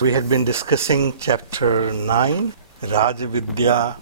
So we had been discussing chapter 9, Raja Vidya,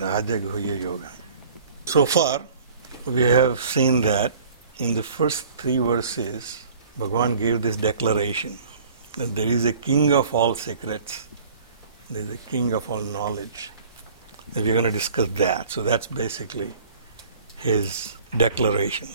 Raja Guhya Yoga. So far, we have seen that in the first three verses, Bhagavan gave this declaration that there is a king of all secrets, there is a king of all knowledge. And we're going to discuss that. So that's basically his declaration.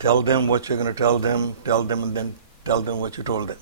Tell them what you're going to tell them, tell them, and then tell them what you told them.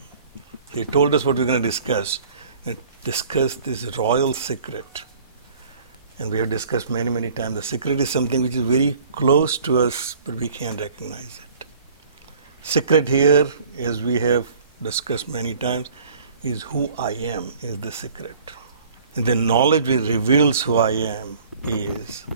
He told us what we're going to discuss. Uh, discuss this royal secret. And we have discussed many, many times. The secret is something which is very close to us, but we can't recognize it. Secret here, as we have discussed many times, is who I am, is the secret. And the knowledge which reveals who I am is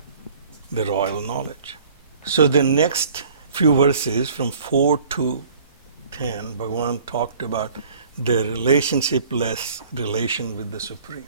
the royal knowledge. So the next few verses, from 4 to 10, Bhagavan talked about the relationshipless relation with the Supreme.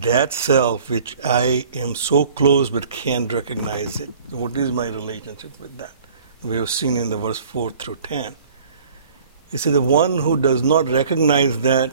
That self which I am so close but can't recognize it. What is my relationship with that? We have seen in the verse 4 through 10. He said, The one who does not recognize that,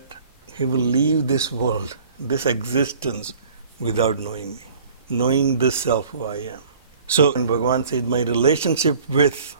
he will leave this world, this existence, without knowing me, knowing this self who I am. So, when Bhagavan said, My relationship with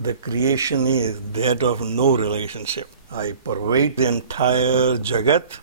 the creation is that of no relationship. I pervade the entire Jagat,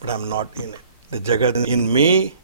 but I'm not in it. The Jagat is in me,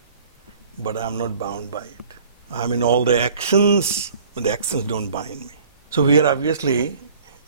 but I'm not bound by it. I'm in all the actions, but the actions don't bind me. So we are obviously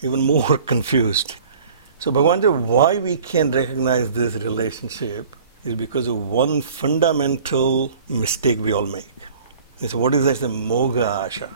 even more confused. So Bhagavan said, why we can recognize this relationship is because of one fundamental mistake we all make. Is what is that? The moga asha.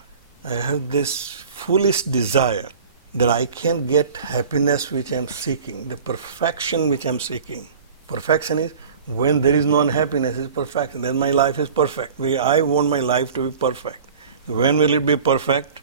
I have this foolish desire that I can get happiness which I'm seeking, the perfection which I'm seeking. Perfection is when there is no unhappiness is perfection. Then my life is perfect. I want my life to be perfect. When will it be perfect?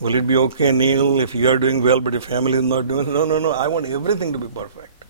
Will it be okay, Neil, if you are doing well, but your family is not doing No, no, no. I want everything to be perfect.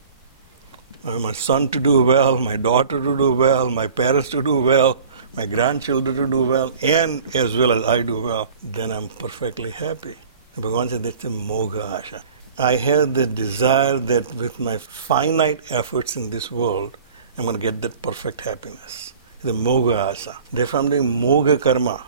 I want my son to do well, my daughter to do well, my parents to do well, my grandchildren to do well, and as well as I do well. Then I'm perfectly happy. Said that's a moga asha. I have the desire that with my finite efforts in this world, I'm going to get that perfect happiness. The moga asha. Therefore, I'm doing moga karma.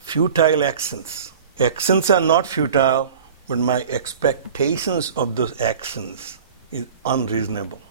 Futile actions. Actions are not futile, but my expectations of those actions is unreasonable.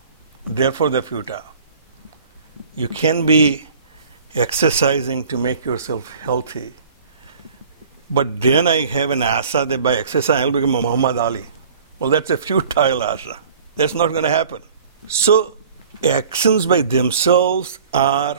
Therefore, they're futile. You can be exercising to make yourself healthy, but then I have an asa that by exercise I'll become a Muhammad Ali. Well, that's a futile asa. That's not going to happen. So, actions by themselves are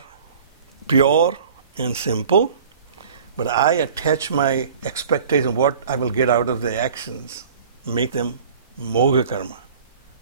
pure and simple, but I attach my expectation what I will get out of the actions, make them moga karma,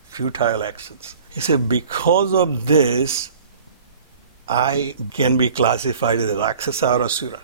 futile actions. He said, because of this, I can be classified as a Rakshasa or Asura.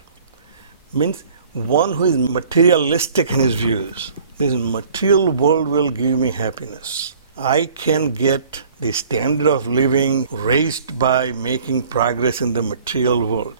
Means one who is materialistic in his views. This material world will give me happiness. I can get the standard of living raised by making progress in the material world.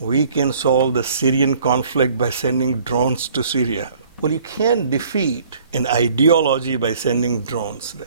We can solve the Syrian conflict by sending drones to Syria. Well, you can't defeat an ideology by sending drones there.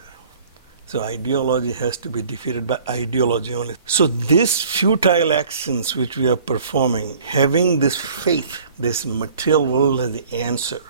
So ideology has to be defeated by ideology only. So these futile actions which we are performing, having this faith, this material world as the answer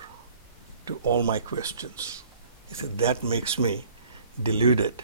to all my questions. He said that makes me deluded,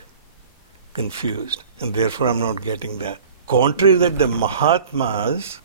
confused, and therefore I'm not getting that. Contrary that the Mahatmas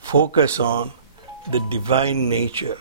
focus on the divine nature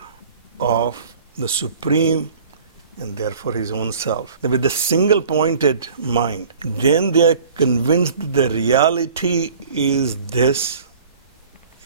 of the supreme and therefore his own self. With a single pointed mind, then they are convinced the reality is this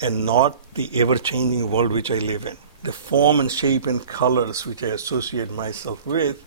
and not the ever changing world which I live in. The form and shape and colors which I associate myself with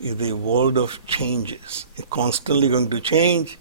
is the world of changes. It's constantly going to change.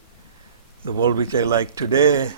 The world which I like today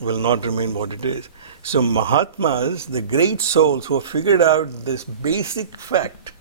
will not remain what it is. So Mahatmas, the great souls who have figured out this basic fact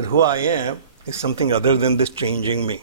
that who I am is something other than this changing me.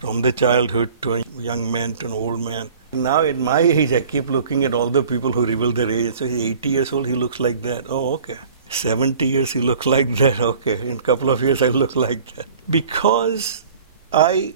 From the childhood to a young man to an old man. Now at my age, I keep looking at all the people who reveal their age. So he's 80 years old, he looks like that. Oh, okay. 70 years, he looks like that. Okay. In a couple of years, I look like that. Because I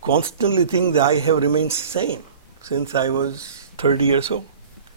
constantly think that I have remained the same since I was 30 years old.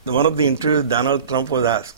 One of the interviews, Donald Trump was asked,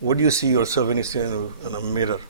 What do you see yourself when you see in a mirror?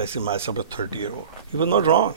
I see myself a 30 year old. He was not wrong.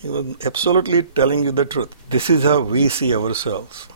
He was absolutely telling you the truth. This is how we see ourselves.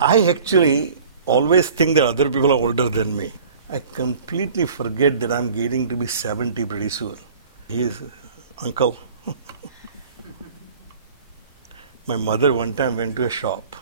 I actually always think that other people are older than me. I completely forget that I'm getting to be 70 pretty soon. He is uh, uncle. My mother one time went to a shop,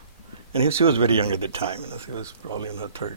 and she was very young at the time. She was probably in her 30s.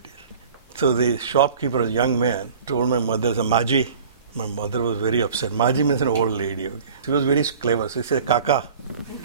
So the shopkeeper, a young man, told my mother, Maji, my mother was very upset. Maji means an old lady. Okay? She was very clever. She said, Kaka.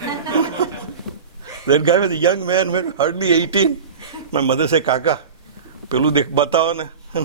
that guy was a young man, man, hardly 18. My mother said, Kaka, pelu dekh batao na.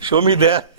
Show me that.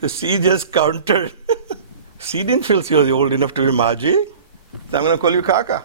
so she just countered. she didn't feel she was old enough to be Maji. So I'm going to call you Kaka.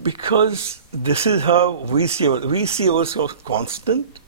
Because this is how we see we see ourselves constant.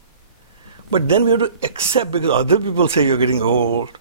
But then we have to accept because other people say you're getting old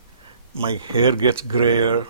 my hair gets grayer.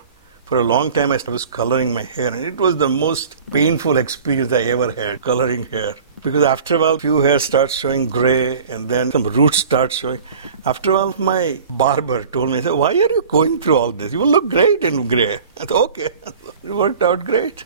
For a long time, I was coloring my hair, and it was the most painful experience I ever had, coloring hair. Because after a while, few hair starts showing gray, and then some roots start showing. After a while, my barber told me, "Why are you going through all this? You will look great in gray." I said, "Okay." It worked out great.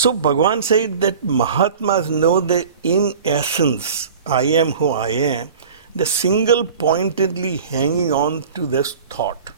So Bhagwan said that Mahatmas know that in essence, I am who I am. The single pointedly hanging on to this thought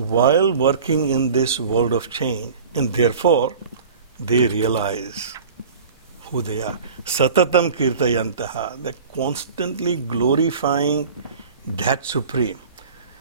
while working in this world of change, and therefore they realize who they are. Satatam kirtayantaha, they're constantly glorifying that supreme.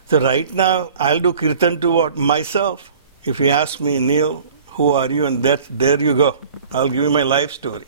So right now I'll do kirtan to what? Myself. If you ask me, Neil, who are you? And that there you go. I'll give you my life story.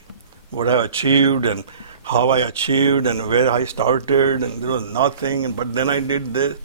What I achieved and how I achieved and where I started and there was nothing but then I did this.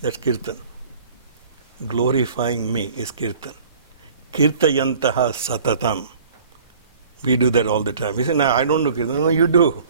That's kirtan glorifying me is kirtan. Kirtayantaha satatam. We do that all the time. We say, no, I don't do kirtan. No, you do.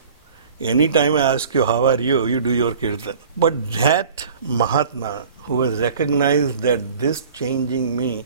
Anytime I ask you, how are you, you do your kirtan. But that Mahatma who has recognized that this changing me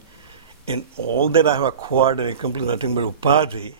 in all that I have acquired and accomplished nothing but upadhi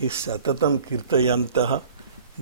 is satatam kirtayantaha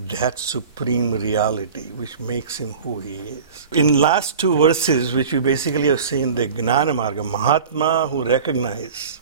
that supreme reality which makes him who he is. In last two verses, which we basically have seen the Gnana Marga, Mahatma who recognizes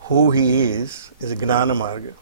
who he is, is a Gnana Marga.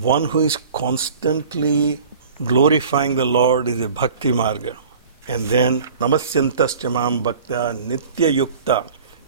One who is constantly glorifying the Lord is a Bhakti Marga. And then Namasyantas Chamam Bhakta Nitya Yukta,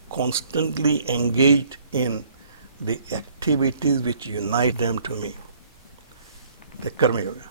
constantly engaged in the activities which unite them to me the Karma Yoga.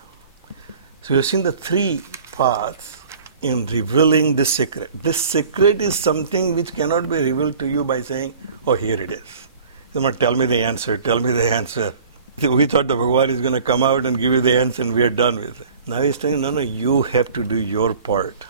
So you've seen the three paths in revealing this secret. This secret is something which cannot be revealed to you by saying, oh, here it is. Not tell me the answer, tell me the answer. We thought the Bhagavan is going to come out and give you the answer and we are done with it. Now he's saying, no, no, you have to do your part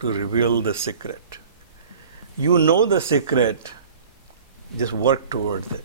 to reveal the secret. You know the secret, just work towards it.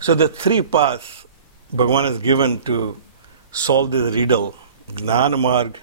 So the three paths Bhagavan has given to solve this riddle, Gnana Marg,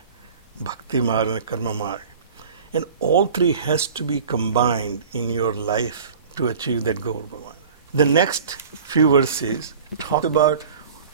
Bhakti Marg and Karma Marg. And all three has to be combined in your life to achieve that goal. The next few verses talk about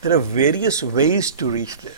there are various ways to reach there.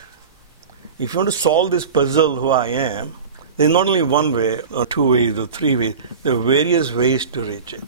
If you want to solve this puzzle, who I am, there's not only one way, or two ways, or three ways. There are various ways to reach it.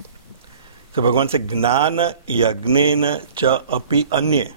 So Bhagavan said, Gnana yagnena cha api anye.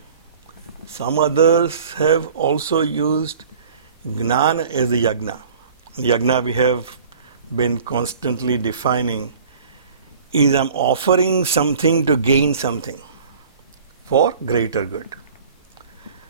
Some others have also used Gnana as a yagna. Yagna we have been constantly defining is I'm offering something to gain something for greater good.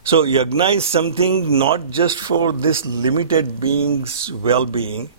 So yajna is something not just for this limited being's well-being,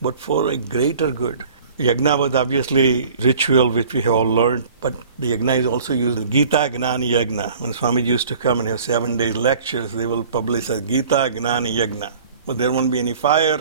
but for a greater good. Yajna was obviously ritual which we have all learned, but the Yagna is also used in Gita Gnani Yagna. When Swami used to come and have seven day lectures, they will publish as Gita Gnani Yagna. But there won't be any fire,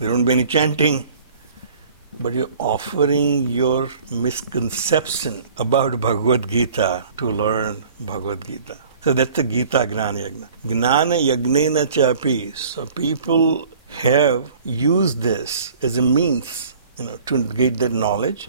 there won't be any chanting, but you're offering your misconception about Bhagavad Gita to learn Bhagavad Gita. So that's the Gita Gnana Yagna. Gnana Yagnena Chapi. So people have used this as a means you know, to get that knowledge.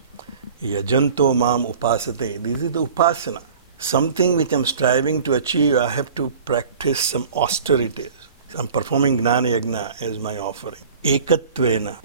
Yajanto mam upasate. This is the upasana. Something which I'm striving to achieve, I have to practice some austerities. I'm performing Gnana Yagna as my offering. Ekatvena.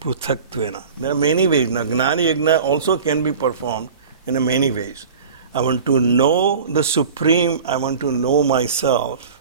Pruthaktvena. There are many ways. Now, Yajna also can be performed in many ways. I want to know the Supreme, I want to know myself.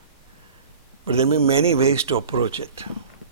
But there may be many ways to approach it.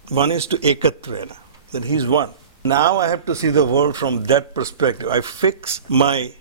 One is to Ekatvena, that He's one. Now I have to see the world from that perspective. I fix my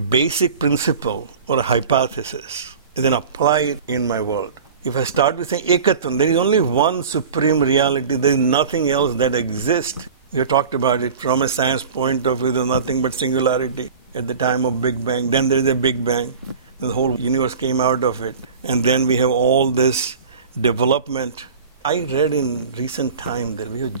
basic principle or hypothesis and then apply it in my world. If I start with saying Ekatvan, there is only one supreme reality, there is nothing else that exists. We talked about it from a science point of view, there's nothing but singularity at the time of Big Bang. Then there is a Big Bang. The whole universe came out of it. And then we have all this development. I read in recent time that we have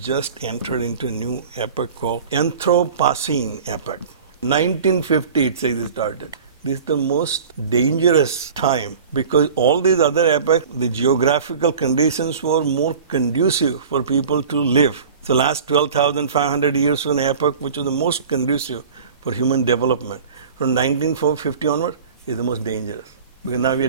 just entered into a new epoch called Anthropocene epoch. 1950 it says it started. This is the most dangerous time because all these other epochs, the geographical conditions were more conducive for people to live. The last 12,500 years was an epoch which was the most conducive for human development. From 1950 onward is the most dangerous because now we are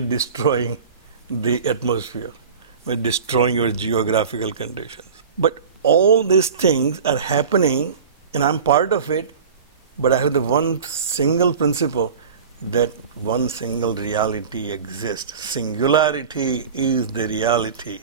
destroying the atmosphere. We're destroying your geographical conditions. But all these things are happening and I'm part of it, but I have the one single principle that one single reality exists. Singularity is the reality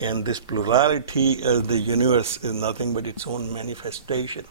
and this plurality of the universe is nothing but its own manifestation.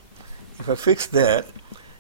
If I fix that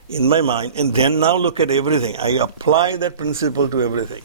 in my mind and then now look at everything, I apply that principle to everything.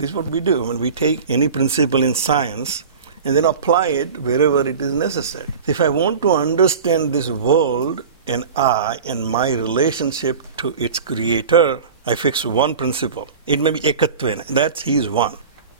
This is what we do when we take any principle in science and then apply it wherever it is necessary. If I want to understand this world and I and my relationship to its creator, I fix one principle. It may be ekatvena. That's he is one.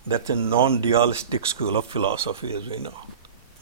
That's a non-dualistic school of philosophy, as we know,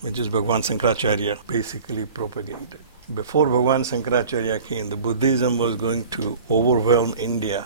which is Bhagwan Sankaracharya basically propagated. Before Bhagwan Sankaracharya came, the Buddhism was going to overwhelm India,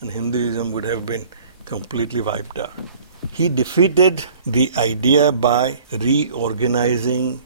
and Hinduism would have been completely wiped out. He defeated the idea by reorganizing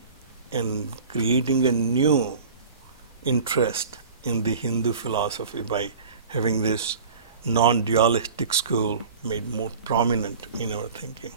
and creating a new interest in the Hindu philosophy by having this non dualistic school made more prominent in our thinking.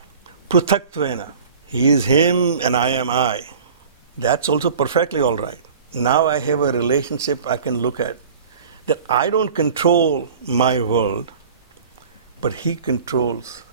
Pruthatvena, he is him and I am I. That's also perfectly all right. Now I have a relationship I can look at. That I don't control my world, but he controls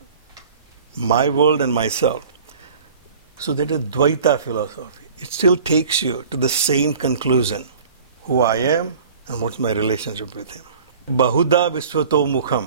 my world and myself. So that is Dvaita philosophy. It still takes you to the same conclusion who I am and what's my relationship with him. Bahuda Visvato Mukham.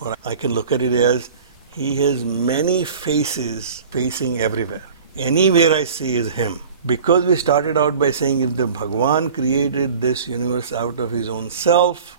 Or I can look at it as he has many faces facing everywhere. Anywhere I see is him. Because we started out by saying if the Bhagwan created this universe out of his own self,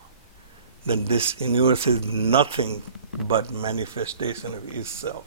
then this universe is nothing but manifestation of his self.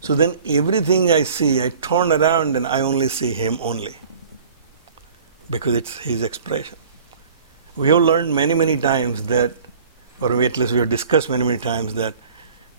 So then everything I see, I turn around and I only see him only. Because it's his expression. We have learned many, many times that, or at least we have discussed many, many times that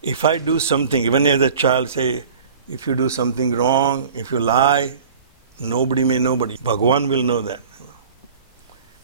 if I do something, even as a child say, if you do something wrong, if you lie, nobody may know, but Bhagwan will know that.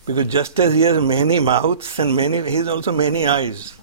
Because just as he has many mouths and many, he has also many eyes.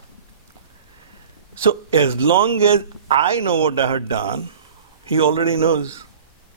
So as long as I know what I have done, he already knows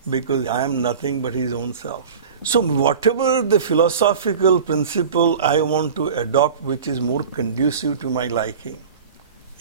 because I am nothing but his own self. So, whatever the philosophical principle I want to adopt, which is more conducive to my liking,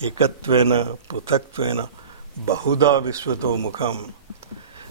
ekatvena, pruthatvena, bahuda visvato mukham.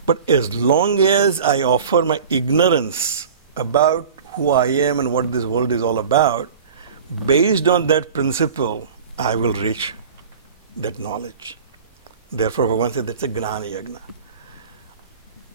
But as long as I offer my ignorance about who I am and what this world is all about, Based on that principle, I will reach that knowledge. Therefore, Bhagavan said that's a Gnana Yagna.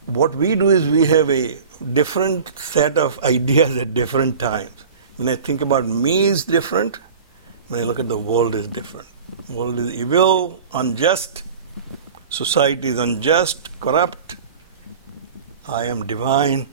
What we do is we have a different set of ideas at different times. When I think about me is different, when I look at the world is different. World is evil, unjust, society is unjust, corrupt. I am divine,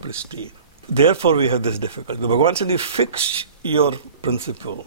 pristine. Therefore, we have this difficulty. The Bhagavan said, you fix your principle,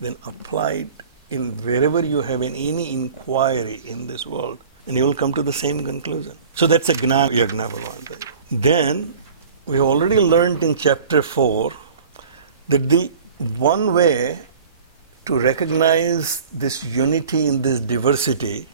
then apply it in wherever you have an, any inquiry in this world, and you will come to the same conclusion. So that's a Gnana Bhagavan. Then, we have already learned in chapter 4 that the one way to recognize this unity in this diversity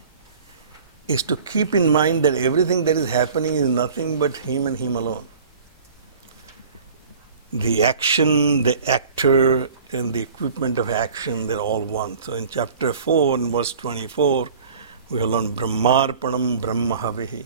is to keep in mind that everything that is happening is nothing but Him and Him alone. The action, the actor, and the equipment of action, they're all one. So in chapter 4, in verse 24, we have learned Brahmarpanam Brahmahavihi.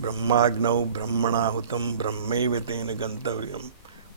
Brahmagnau Brahmanahutam Brahmaivatena Gantavyam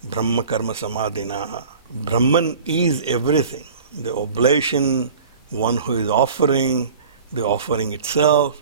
Brahma Karma Samadhinaha. Brahman is everything. The oblation, one who is offering, the offering itself.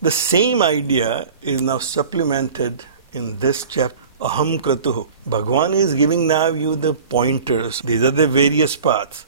The same idea is now supplemented in this chapter. Aham Kratuhu. Bhagwan is giving now you the pointers. These are the various paths.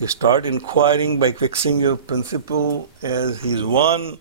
You start inquiring by fixing your principle as He is one,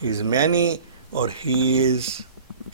He is many, or He is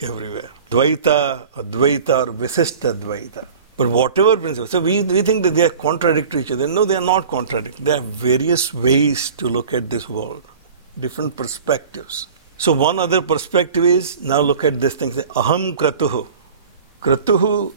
everywhere. Dvaita, Advaita, or Visista Dvaita. But whatever principle, so we, we think that they are contradictory to each other. No, they are not contradictory. There are various ways to look at this world, different perspectives. So one other perspective is now look at this thing. Aham Kratuhu. Kratuhu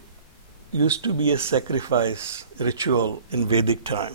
used to be a sacrifice ritual in Vedic time,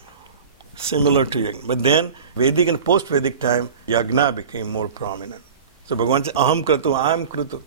similar to Yagna. But then, Vedic and post Vedic time, Yagna became more prominent. So Bhagavan said, Aham Kratu, I am Kratu.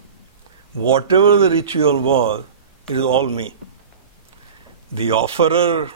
Whatever the ritual was, it is all me. The offerer,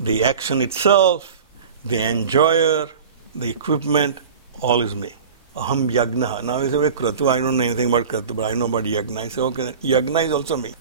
the action itself, the enjoyer, the equipment, all is me. Aham Yagna. Now he said, Kratu, I don't know anything about Kratu, but I know about Yagna. I say, okay, Yagna is also me.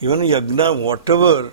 Even Yagna, whatever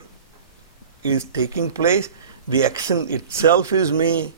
is taking place, the action itself is me,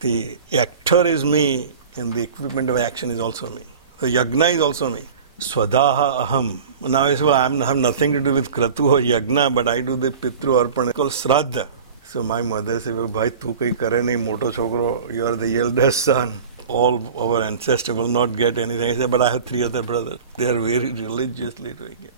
the actor is me, and the equipment of action is also me. So Yagna is also me. Swadaha Aham. Now I say, well, I have nothing to do with Kratu or Yagna, but I do the Pitru Arpana called Sraddha. So my mother said, भाई तू कहीं करे नहीं मोटो छोकरो you are the eldest son all our ancestors will not get anything. I said, but I have three other brothers. They are very religiously doing it.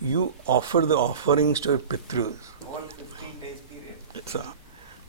You offer the offerings to your Pitrus. All 15 days period. So,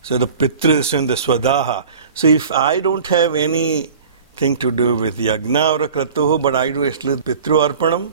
so the Pitrus and the Swadaha. So if I don't have anything to do with Yagna or Kratuhu, but I do actually Pitru Arpanam,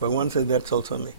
Bhagavan says that's also me.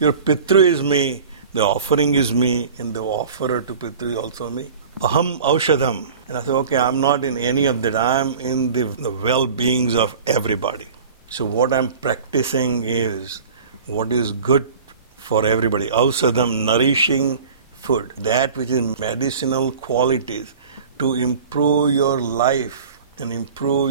Your Pitru is me, the offering is me, and the offerer to Pitru is also me. Aham Aushadham. And I said, okay, I'm not in any of that. I'm in the, the well beings of everybody. So what I'm practicing is what is good for everybody. Ausadham, nourishing food. That which is medicinal qualities to improve your life and improve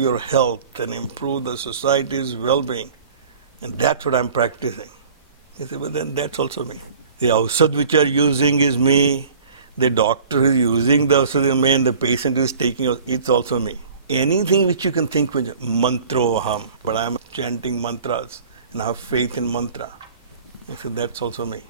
your health and improve the society's well being. And that's what I'm practicing. He said, but then that's also me. The ausad which you're using is me the doctor is using the Ausudhyame and the patient is taking it, it's also me. Anything which you can think with mantroham, but I'm chanting mantras and I have faith in mantra. I said that's also me.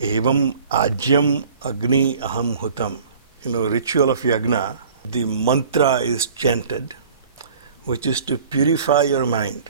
Evam ajyam agni aham hutam. You know, ritual of yagna, the mantra is chanted, which is to purify your mind.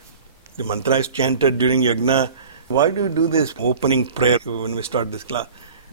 The mantra is chanted during yagna. Why do you do this opening prayer when we start this class?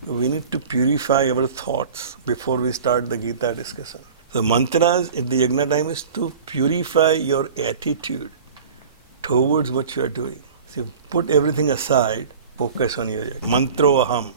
We need to purify our thoughts before we start the Gita discussion. The mantras at the yagna time is to purify your attitude towards what you are doing. So put everything aside, focus on your. Mantro aham.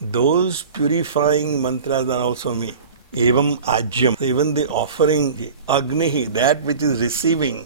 Those purifying mantras are also me. Evam ajyam. Even the offering, agnihi, that which is receiving,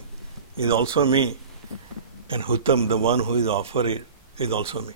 is also me. And hutam, the one who is offering, is also me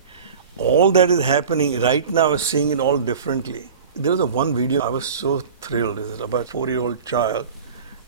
all that is happening right now, is seeing it all differently. There was a one video I was so thrilled. It was about a four-year-old child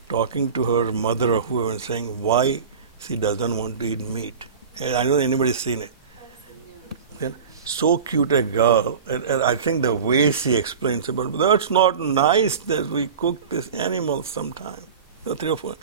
talking to her mother or whoever and saying why she doesn't want to eat meat. And I don't know anybody's seen it. so cute a girl, and, and I think the way she explains about that's not nice that we cook this animal sometime. So three or four.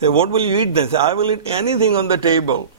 Say, what will you eat then? Say, I will eat anything on the table.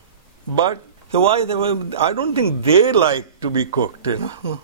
But so why they were, I don't think they like to be cooked, you know. Uh-huh.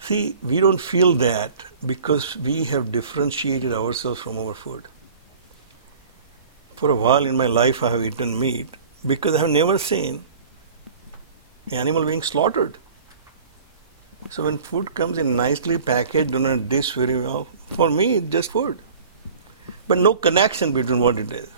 See, we don't feel that because we have differentiated ourselves from our food. For a while in my life I have eaten meat because I have never seen the animal being slaughtered. So when food comes in nicely packaged in a dish very well, for me it's just food. But no connection between what it is.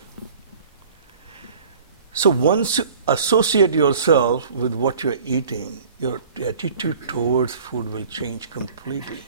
So once you associate yourself with what you're eating, your attitude towards food will change completely.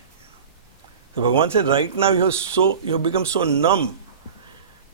So Bhagavan said, right now you have so you have become so numb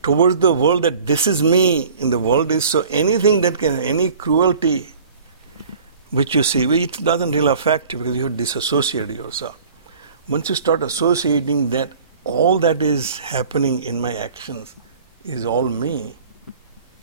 towards the world that this is me in the world is so anything that can any cruelty which you see, it doesn't really affect you because you have disassociated yourself. Once you start associating that all that is happening in my actions is all me,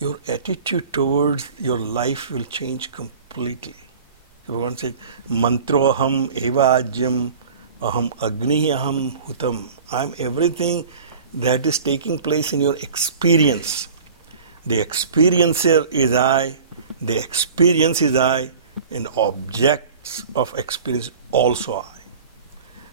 your attitude towards your life will change completely. Bhagavan said, Mantroham evajyam aham agni aham hutam. I am everything that is taking place in your experience. The experiencer is I, the experience is I, and objects of experience also I.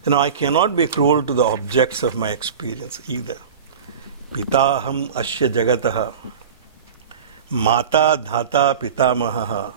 You know, I cannot be cruel to the objects of my experience either. Pitaham asya jagataha. Mata dhata pitamaha.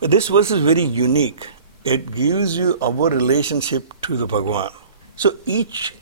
This verse is very unique. It gives you our relationship to the Bhagwan. So each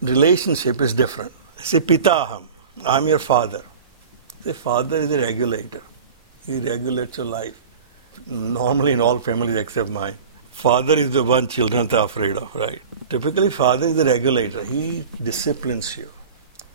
relationship is different. Say pitaham. I'm your father. Say father is a regulator. He regulates your life normally in all families except mine. Father is the one children are afraid of, right? Typically, father is the regulator. He disciplines you.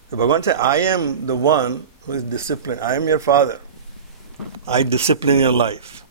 The Bhagavan says, I am the one who is disciplined. I am your father. I discipline your life.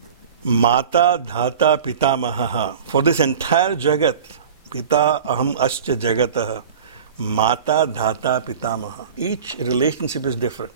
Mata dhata pitamaha. For this entire jagat, pita aham ascha jagataha. Mata dhata pitamaha. Each relationship is different.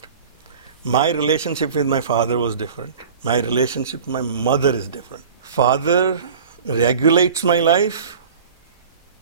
My relationship with my father was different. My relationship with my mother is different. Father regulates my life,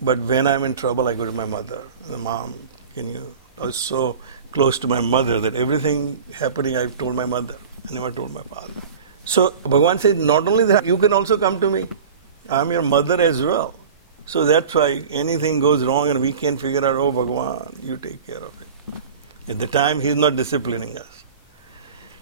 but when I'm in trouble, I go to my mother. The mom, can you? I was so close to my mother that everything happening, I've told my mother. I never told my father. So Bhagavan says, not only that, you can also come to me. I'm your mother as well. So that's why anything goes wrong and we can't figure out, oh Bhagavan, you take care of it. At the time, he's not disciplining us.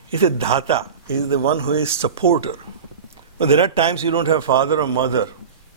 He's a dhata. He's the one who is supporter. But there are times you don't have father or mother.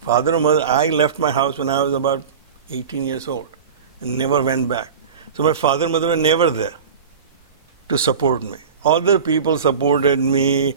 Father or mother, I left my house when I was about 18 years old and never went back. So my father and mother were never there to support me. Other people supported me,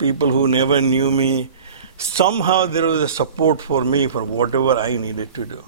people who never knew me. Somehow there was a support for me for whatever I needed to do.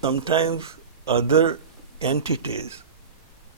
Sometimes other entities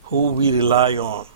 who we rely on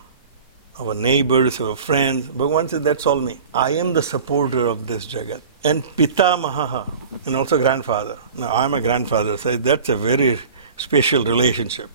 our neighbors, our friends. Bhagavan said, that's all me. I am the supporter of this Jagat. And Pita Mahaha, and also grandfather. Now, I'm a grandfather, so that's a very special relationship.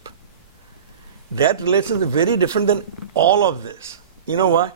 That relationship is very different than all of this. You know why?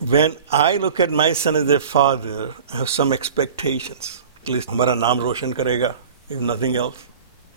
When I look at my son as a father, I have some expectations. At least, हमारा नाम रोशन करेगा, if nothing else.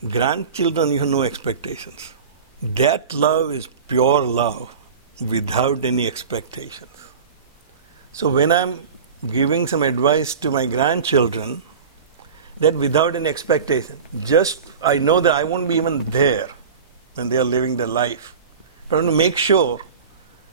Grandchildren, you have no expectations. That love is pure love without any expectations. So when I'm giving some advice to my grandchildren, that without any expectation, just I know that I won't be even there when they are living their life. I want to make sure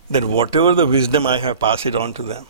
that whatever the wisdom I have, pass it on to them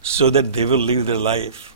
so that they will live their life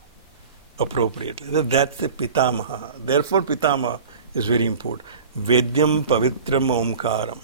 appropriately. That's the pitamaha. Therefore, pitamaha is very important. Vedyam pavitram omkaram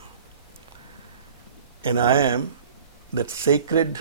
and I am that sacred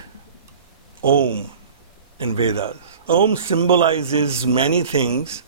Om in Vedas. Om symbolizes many things,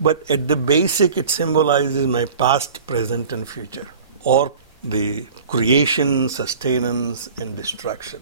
but at the basic it symbolizes my past, present, and future, or the creation, sustenance, and destruction.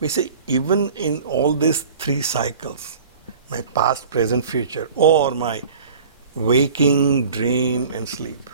We say even in all these three cycles, my past, present, future, or my waking, dream, and sleep.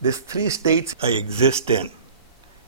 These three states I exist in.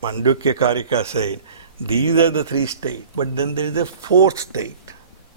Mandukya Karika said, these are the three states. But then there is a fourth state.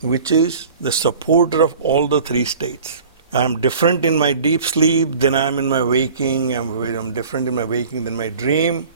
Which is the supporter of all the three states. I'm different in my deep sleep than I'm in my waking. I'm, I'm different in my waking than my dream.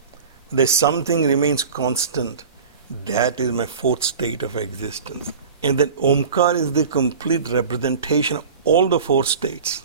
There's something remains constant. That is my fourth state of existence. And then Omkar is the complete representation of all the four states,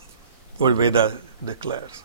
what Veda declares.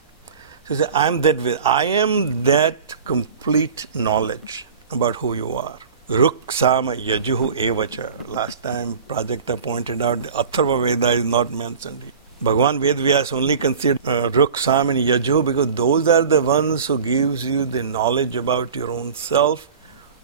So say, I'm that. I am that complete knowledge about who you are. Ruk Sama Yajuhu Evacha. Last time Prajakta pointed out the Atharva Veda is not mentioned. Bhagavan Vedvyas only considered uh, Ruk, Sam and Yaju because those are the ones who gives you the knowledge about your own self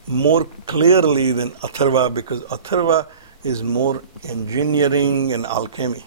more clearly than Atharva because Atharva is more engineering and alchemy.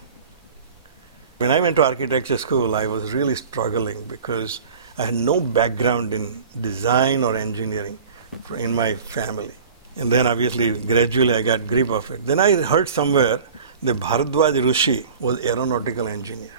When I went to architecture school, I was really struggling because I had no background in design or engineering in my family. And then obviously, gradually I got grip of it. Then I heard somewhere that Bharadwaj Rishi was aeronautical engineer.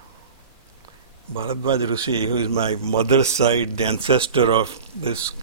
Bharadwaj Rishi, who is my mother's side, the ancestor of this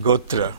Gotra,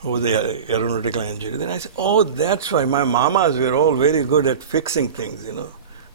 who was the aeronautical engineer. Then I said, oh, that's why my mamas were all very good at fixing things, you know.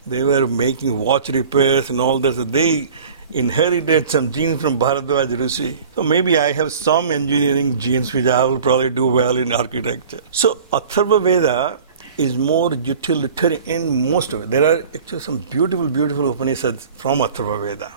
They were making watch repairs and all that. So they inherited some genes from Bharadwaj Rishi. So maybe I have some engineering genes which I will probably do well in architecture. So Atharva Veda is more utilitarian in most of it. There are actually some beautiful, beautiful Upanishads from Atharva Veda.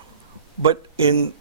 But in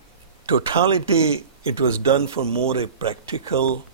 totality, it was done for more a practical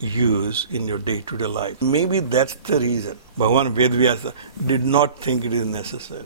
use in your day-to-day life. Maybe that's the reason Bhagavan Vedvyasa did not think it is necessary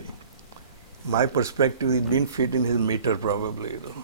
My perspective, it didn't fit in his meter probably. You know.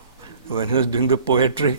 When he was doing the poetry,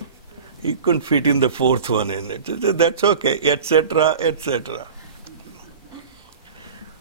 he couldn't fit in the fourth one in it. That's okay, etc., etc.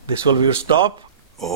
This will be your stop. ॐ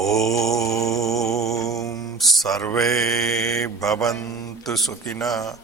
सर्वे भवन्तु सुखिनः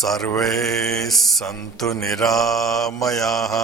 सर्वे सन्तु निरामयाः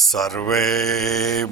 सर्वे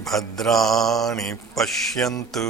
भद्राणि पश्यन्तु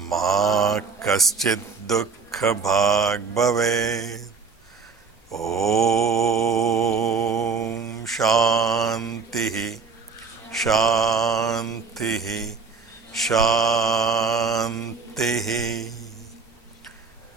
मा कश्चित् दुःखभाग् भवेत्। ॐ शान्तिः शान्तिः शान्तिः।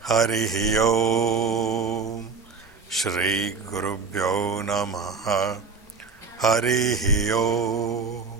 हरिः ओम्। श्रीगुरुभ्यो नमः। हरिः ओम्।